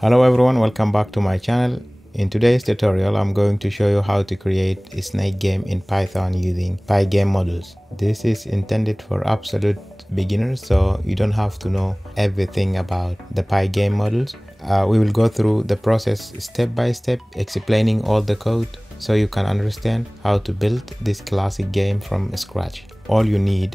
Hello everyone, welcome back to my channel. In today's tutorial, I'm going to show you how to create a snake game in Python using Pygame modules. This is intended for absolute beginners, so you don't have to know everything about the Pygame modules. Uh, we will go through the process step by step, explaining all the code so you can understand how to build this classic game from scratch. All you need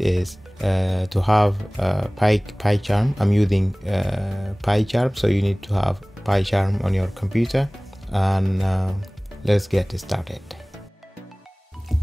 is uh, to have uh, Py, PyCharm. I'm using uh, PyCharm, so you need to have PyCharm on your computer and uh, let's get started.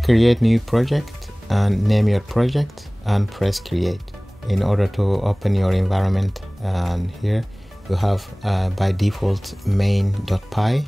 Create new project and name your project and press create. In order to open your environment and here you have uh, by default main.py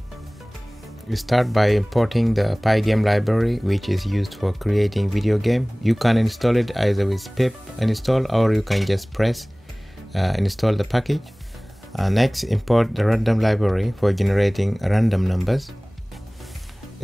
you start by importing the pygame library which is used for creating video game. You can install it either with pip install or you can just press uh, install the package uh, next import the random library for generating random numbers.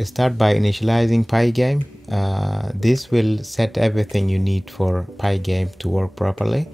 Start by initializing pygame. Uh, this will set everything you need for pygame to work properly.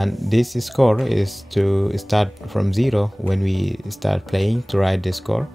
And this score is to start from zero when we start playing to write the score.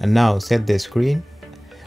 And now set the screen.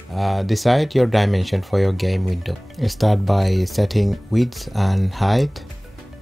Uh, decide your dimension for your game window. Start by setting width and height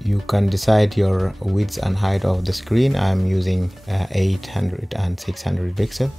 you can decide your width and height of the screen. I'm using uh, 800 and 600 pixel.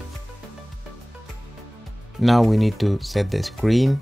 Now we need to set the screen.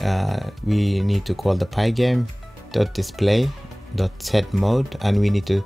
Uh, we need to call the pygame dot display dot set mode and we need to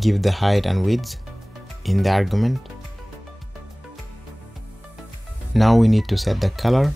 give the height and width in the argument. Now we need to set the color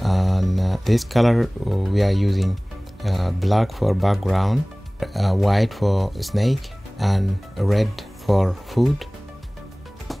and uh, this color we are using uh, black for background uh, white for snake and red for food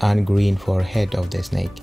and green for head of the snake.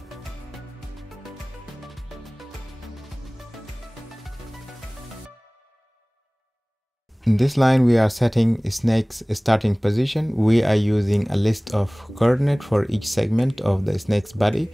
In this line we are setting snake's starting position. We are using a list of coordinates for each segment of the snake's body.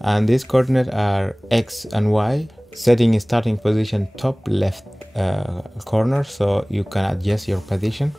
And these coordinates are x and y setting starting position top left uh, corner so you can adjust your position.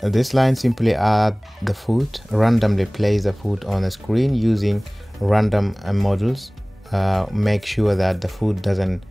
This line simply add the foot randomly place the foot on the screen using random uh, modules. Uh, make sure that the foot doesn't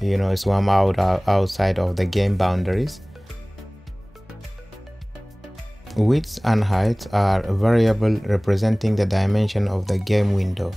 you know swim out outside of the game boundaries. Width and height are a variable representing the dimension of the game window.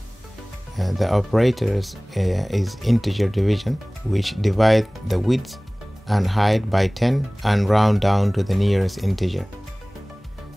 Uh, the operators uh, is integer division, which divide the width and height by 10 and round down to the nearest integer.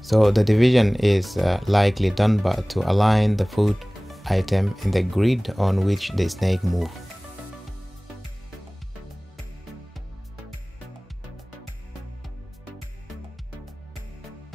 So the division is uh, likely done by, to align the food item in the grid on which the snake moves.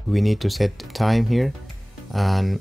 we need to set time here and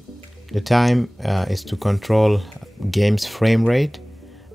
the time uh, is to control game's frame rate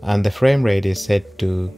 and the frame rate is set to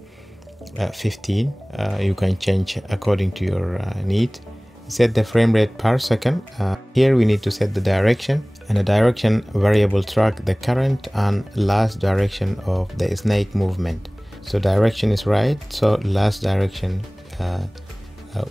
uh, 15 uh, you can change according to your uh, need. Set the frame rate per second. Uh, here we need to set the direction and the direction variable track the current and last direction of the snake movement. So direction is right so last direction uh,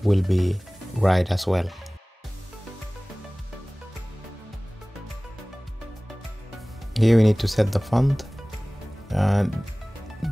will be right as well here we need to set the font. Uh,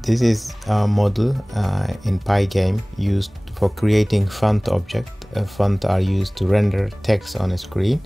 this is a model uh, in pygame used for creating font object. Uh, font are used to render text on a screen.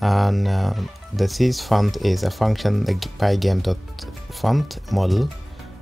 And uh, the sys font is a function the pygame.font model.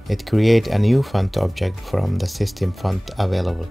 It create a new font object from the system font available.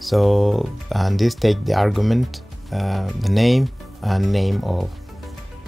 So and this take the argument uh, the name and name of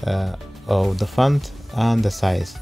uh, of the font and the size.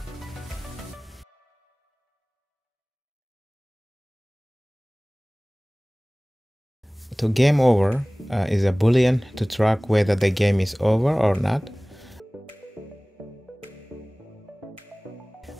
To game over uh, is a boolean to track whether the game is over or not.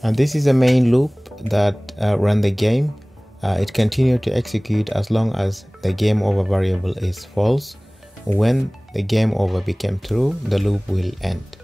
And this is a main loop that uh, run the game. Uh, it continues to execute as long as the game over variable is false. When the game over became true, the loop will end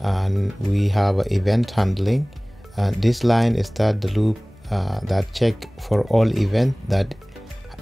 and we have event handling. And this line start the loop uh, that check for all event that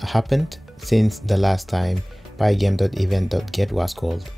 happened since the last time pygame.event.get was called.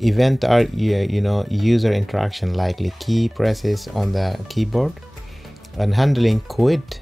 Event are you know user interaction likely key presses on the keyboard. And handling quit.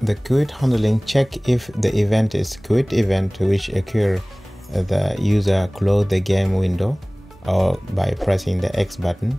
The quit handling check if the event is quit event which occur uh, the user close the game window or by pressing the X button.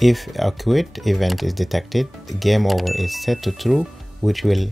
If a quit event is detected, the game over is set to true which will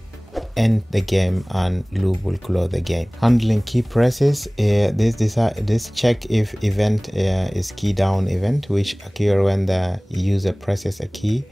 end the game and loop will close the game. Handling key presses, uh, this, this check if event uh, is key down event which occur when the user presses a key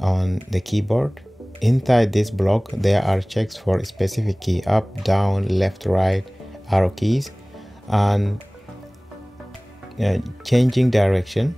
on the keyboard Inside this block, there are checks for specific key up, down, left, right, arrow keys, and uh, changing direction.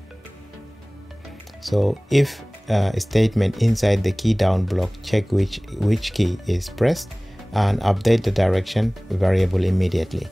So if uh, a statement inside the key down block, check which, which key is pressed and update the direction variable immediately.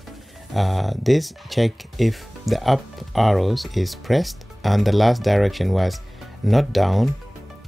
Uh, this check if the up arrows is pressed and the last direction was not down.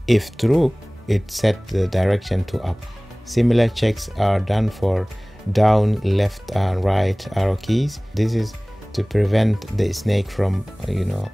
If true, it set the direction to up. Similar checks are done for down, left and right arrow keys. This is to prevent the snake from, you know,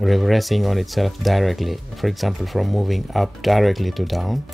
reversing on itself directly. For example, from moving up directly to down.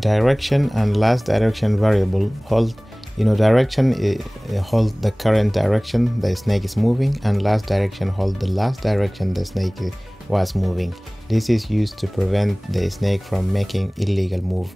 Direction and last direction variable hold, you know, direction eh, eh, hold the current direction the snake is moving and last direction hold the last direction the snake eh, was moving. This is used to prevent the snake from making illegal move,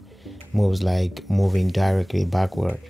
moves like moving directly backward.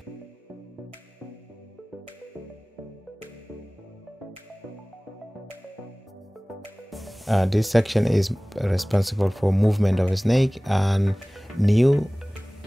Uh, this section is responsible for movement of a snake and new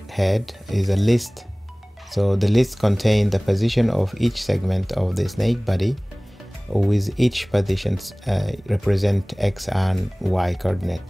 head is a list so the list contains the position of each segment of the snake body with each position uh, represent x and y coordinate.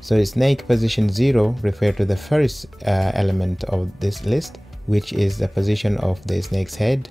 So snake position 0 refer to the first uh, element of this list which is the position of the snake's head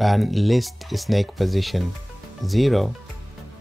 and list snake position 0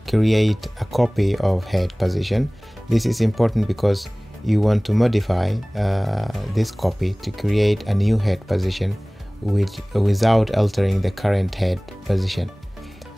create a copy of head position. This is important because you want to modify uh, this copy to create a new head position which, without altering the current head position.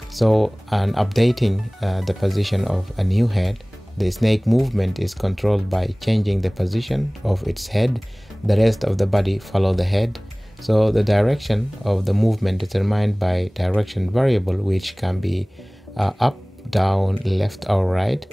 So and updating uh, the position of a new head, the snake movement is controlled by changing the position of its head. The rest of the body follow the head. So the direction of the movement determined by direction variable which can be uh, up, down, left or right.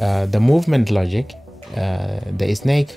Uh, the movement logic, uh, the snake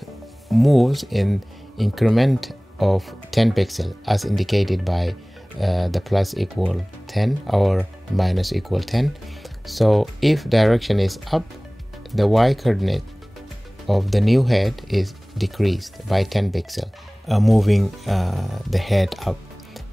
moves in increment of 10 pixel as indicated by uh, the plus equal 10 or minus equal 10 so if direction is up the y coordinate of the new head is decreased by 10 pixel uh, moving uh, the head up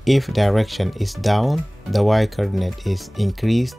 if direction is down the y coordinate is increased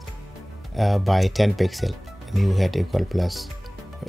uh, by 10 pixel. New head equal plus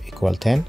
equal 10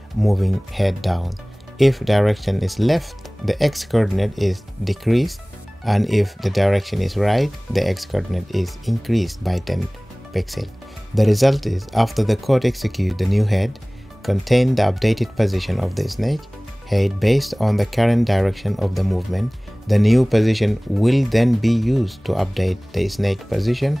moving head down. If direction is left the x coordinate is decreased. And if the direction is right the x coordinate is increased by 10 pixel. The result is after the code executes the new head contain the updated position of the snake head based on the current direction of the movement. The new position will then be used to update the snake position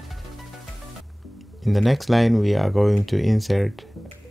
in the next line we are going to insert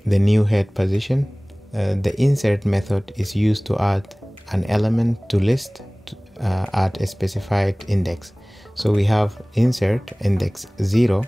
the new head position. Uh, the insert method is used to add an element to list uh, at a specified index. So we have insert index 0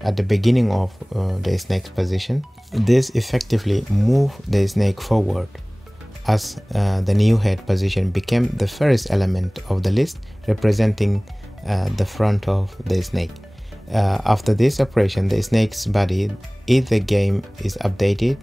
at the beginning of uh, the snake's position. This effectively move the snake forward as uh, the new head position became the first element of the list representing uh, the front of the snake uh, after this operation the snake's body if the game is updated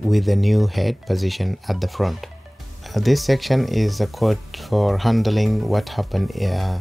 with the new head position at the front. Uh, this section is a code for handling what happened uh,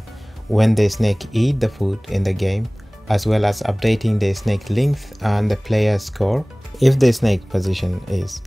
when the snake eat the food in the game as well as updating the snake length and the player score. If the snake position is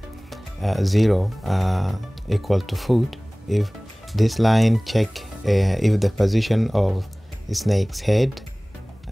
uh, 0 uh, equal to food if this line check uh, if the position of snake's head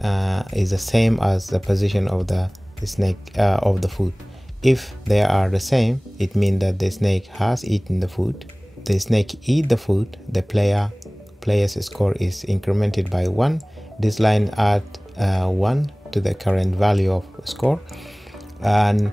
uh, is the same as the position of the, snake of the food if they are the same, it means that the snake has eaten the food. The snake eat the food, the player player's score is incremented by 1. This line add uh, 1 to the current value of score and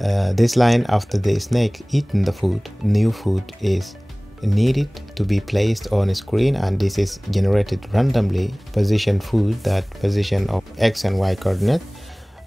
uh, this line after the snake eaten the food new food is needed to be placed on a screen and this is generated randomly position food that position of x and y coordinate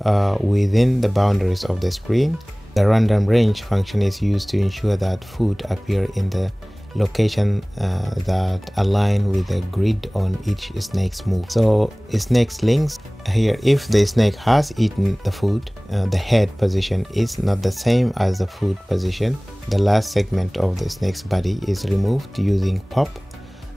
uh, within the boundaries of the screen the random range function is used to ensure that food appear in the location uh, that align with the grid on each snake's move. So snake's links here if the snake has eaten the food uh, the head position is not the same as the food position. The last segment of the snake's body is removed using pop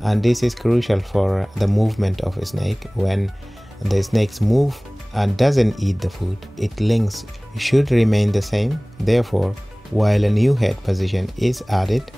and this is crucial for the movement of a snake. When the snakes move and doesn't eat the food its links should remain the same. Therefore while a new head position is added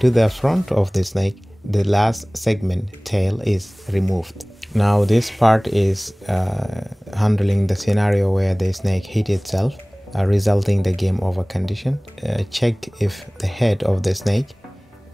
to the front of the snake, the last segment tail is removed. Now this part is uh, handling the scenario where the snake hit itself, uh, resulting the game over condition. Uh, check if the head of the snake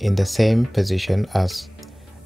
in the same position as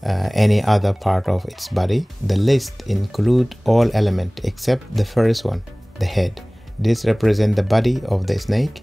uh, any other part of its body. The list include all element except the first one, the head. This represent the body of the snake.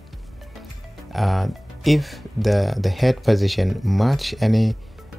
Uh, if the the head position match any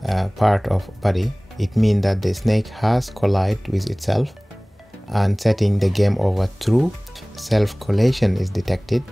uh, part of body it means that the snake has collided with itself and setting the game over true self collision is detected.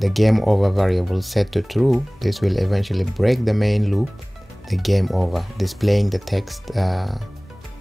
The game over variable set to true this will eventually break the main loop. The game over displaying the text uh,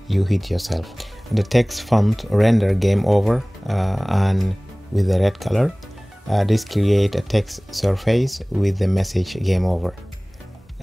you hit yourself. The text font render game over uh, and with the red color. Uh, this create a text surface with the message game over.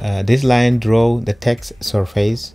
Uh, this line draw the text surface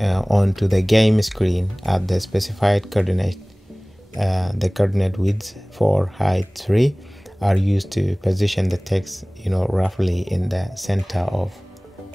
uh, onto the game screen at the specified coordinate. Uh, the coordinate width for height 3 are used to position the text you know roughly in the center of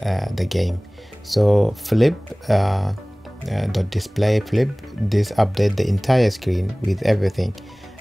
uh, the game. So flip uh, dot display flip this update the entire screen with everything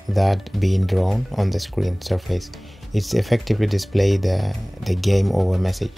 that being drawn on the screen surface it's effectively display the the game over message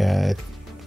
uh,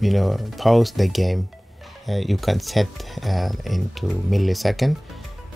you know pause the game uh, you can set uh, into millisecond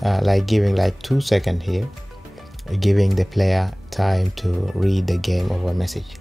uh, like giving like two second here giving the player time to read the game over message.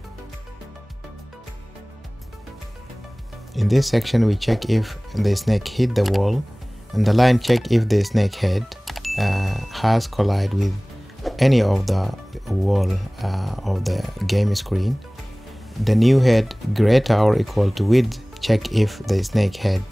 In this section we check if the snake hit the wall. And the line check if the snake head uh, has collided with any of the wall uh, of the game screen. The new head greater or equal to width check if the snake head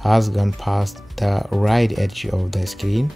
has gone past the right edge of the screen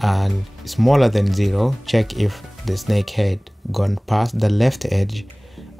and smaller than zero. Check if the snake head gone past the left edge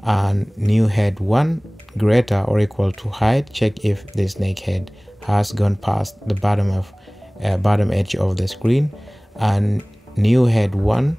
and new head 1 greater or equal to height. Check if the snake head has gone past the bottom of uh, bottom edge of the screen. And new head 1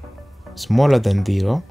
smaller than 0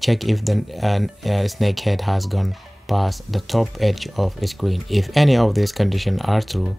check if the uh, uh, snake head has gone past the top edge of a screen. If any of these conditions are true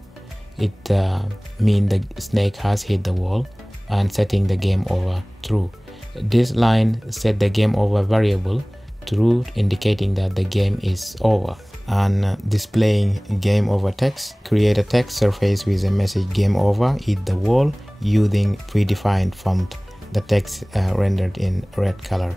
it uh, means the snake has hit the wall and setting the game over true. This line set the game over variable true indicating that the game is over. And uh, displaying game over text create a text surface with a message game over hit the wall using predefined font. The text uh, rendered in red color.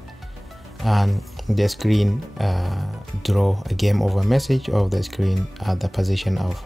And the screen uh, draw a game over message of the screen at the position of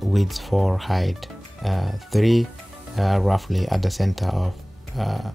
width 4 height uh, 3 uh, roughly at the center of uh,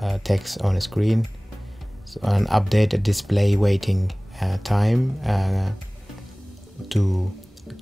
uh, text on the screen. So an update display waiting time to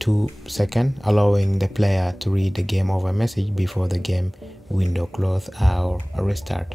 2 second allowing the player to read the game over message before the game window close or restart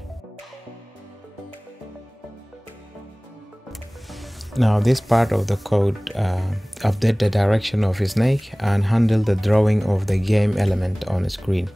now this part of the code uh, update the direction of snake and handle the drawing of the game element on a screen.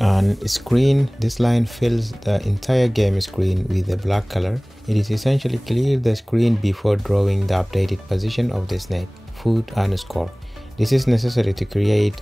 On screen this line fills the entire game screen with a black color. It is essentially clear the screen before drawing the updated position of the snake food and score this is necessary to create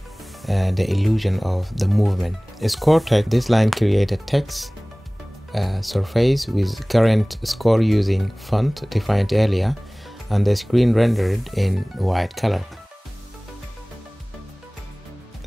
uh, the illusion of the movement. A score text, this line create a text uh, surface with current score using font defined earlier and the screen rendered in white color.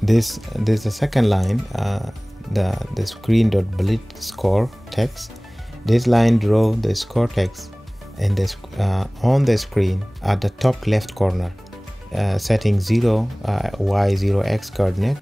This, this is the second line. Uh, the, the screen.blit score text. This line draw the score text in this, uh, on the screen at the top left corner, uh, setting 0 uh, y0 x coordinate.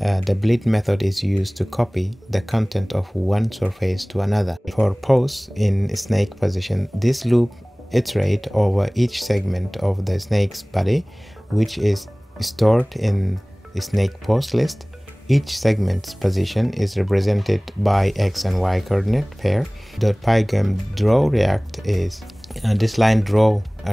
Uh, the blit method is used to copy the content of one surface to another. For pose in snake position, this loop iterate over each segment of the snake's body, which is stored in the snake pose list. Each segment's position is represented by x and y coordinate pair. The Pygame draw rect is uh, this line draw a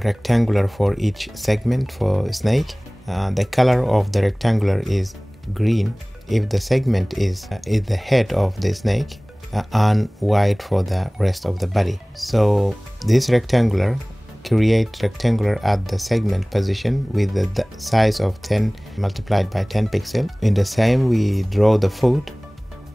rectangular for each segment for snake. Uh, the color of the rectangular is green if the segment is, uh, is the head of the snake uh, and white for the rest of the body. So this rectangular create rectangular at the segment position with the size of 10 multiplied by 10 pixel. In the same we draw the foot.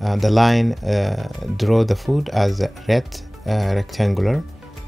Uh, the line uh, draw the foot as a red uh, rectangular.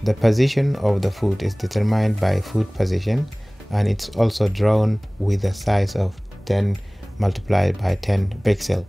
The position of the foot is determined by foot position and it's also drawn with a size of 10 multiplied by 10 pixel.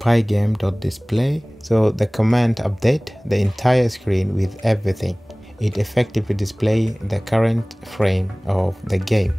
pygame.display so the command update the entire screen with everything. It effectively display the current frame of the game.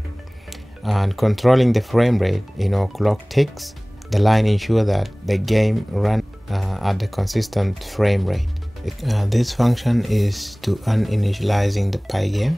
And controlling the frame rate you know clock ticks. The line ensure that the game run uh, at the consistent frame rate uh, this function is to uninitializing the pygame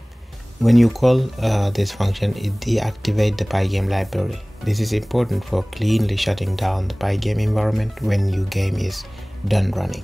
when you call uh, this function it deactivate the pygame library this is important for cleanly shutting down the Pygame environment when your game is done running.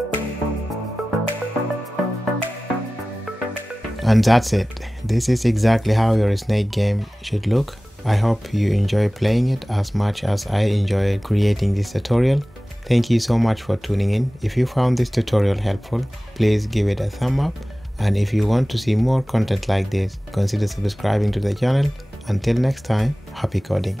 And that's it. This is exactly how your snake game should look. I hope you enjoy playing it as much as I enjoy creating this tutorial. Thank you so much for tuning in. If you found this tutorial helpful, please give it a thumb up. And if you want to see more content like this, consider subscribing to the channel. Until next time, happy coding.